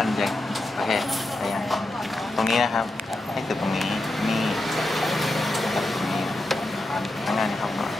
ขั้นยังโอเคไปยังตรงนี้นะครับ ให้ตึกตรงนี้นี่กับตรงนี้ทั้งงานนะครับก่อน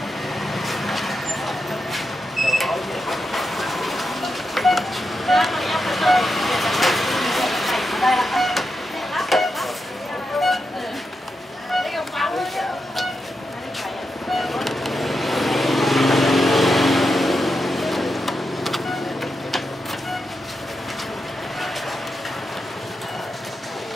เ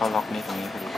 ข้าล็อกนี้ตรงนี้พอดี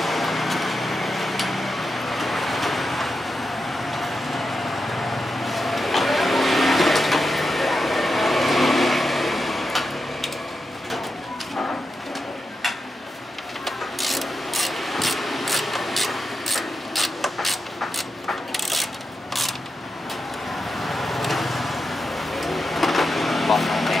บอกน้องแ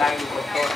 ดงบอกได้อยู่บนโต๊ะ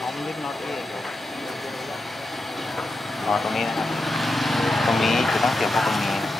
น้องลึกน็อตเองอ๋อตรงนี้นะครับ ตรงนี้คือต้องเสียบเข้าตรงนี้นะ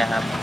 นี้นะครับ